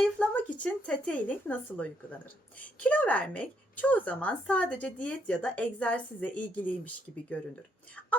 Zayıflamak için tetailing nasıl uygulanır? Kilo vermek çoğu zaman sadece diyet ya da egzersize ilgiliymiş gibi görünür.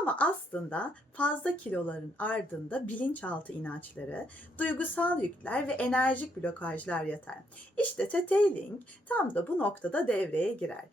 Ama aslında fazla kiloların ardında bilinçaltı inançları, duygusal yükler ve enerjik blokajlar yatar. İşte tetailing tam da bu noktada devreye girer.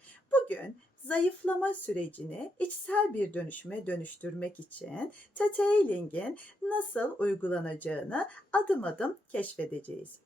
Bugün zayıflama sürecini içsel bir dönüşüme dönüştürmek için tetailing'in nasıl uygulanacağını adım adım keşfedeceğiz.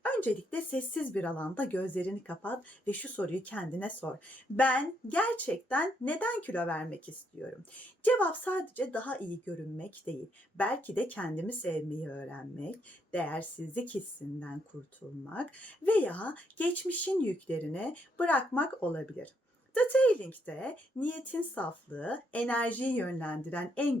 Öncelikle sessiz bir alanda gözlerini kapat ve şu soruyu kendine sor. Ben gerçekten neden kilo vermek istiyorum? Cevap sadece daha iyi görünmek değil. Belki de kendimi sevmeyi öğrenmek, değersizlik hissinden kurtulmak veya geçmişin yüklerini bırakmak olabilir. Detailing'de niyetin saflığı enerjiyi yönlendiren en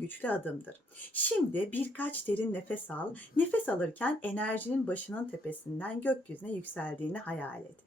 güçlü adımdır. Şimdi birkaç derin nefes al. Nefes alırken enerjinin başının tepesinden gökyüzüne yükseldiğini hayal et.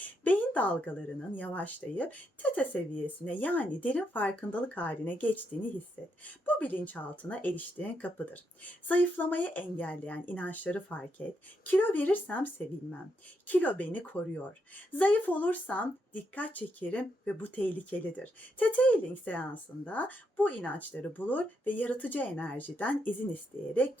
Beyin dalgalarının yavaşlayıp teta seviyesine yani derin farkındalık haline geçtiğini hisset. Bu bilinçaltına eriştiğin kapıdır. Zayıflamayı engelleyen inançları fark et. Kilo verirsem sevilmem. Kilo beni koruyor. Zayıf olursam dikkat çekerim ve bu tehlikelidir. Tetailing seansında bu inançları bulur ve yaratıcı enerjiden izin isteyerek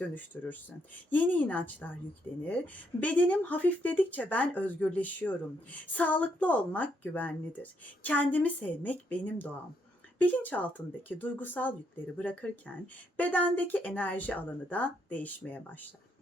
dönüştürürsün. Yeni inançlar yüklenir. Bedenim hafifledikçe ben özgürleşiyorum. Sağlıklı olmak güvenlidir. Kendimi sevmek benim doğam. Bilinçaltındaki duygusal yükleri bırakırken bedendeki enerji alanı da değişmeye başlar.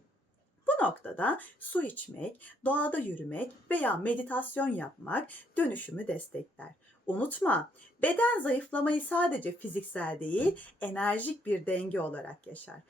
Noktada su içmek, doğada yürümek veya meditasyon yapmak dönüşümü destekler. Unutma, beden zayıflamayı sadece fiziksel değil, enerjik bir denge olarak yaşar.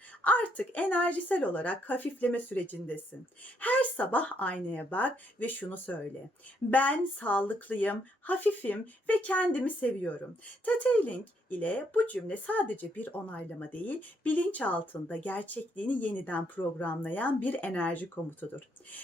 Artık enerjisel olarak hafifleme sürecindesin. Her sabah aynaya bak ve şunu söyle. Ben sağlıklıyım, hafifim ve kendimi seviyorum. Tetailing ile bu cümle sadece bir onaylama değil, bilinç altında gerçekliğini yeniden programlayan bir enerji komutudur.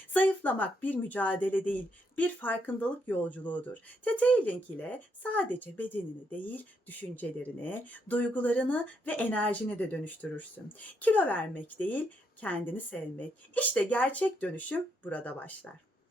Zayıflamak bir mücadele değil, bir farkındalık yolculuğudur. Tetailing ile sadece bedenini değil, düşüncelerini, duygularını ve enerjini de dönüştürürsün. Kilo vermek değil, kendini sevmek. İşte gerçek dönüşüm burada başlar.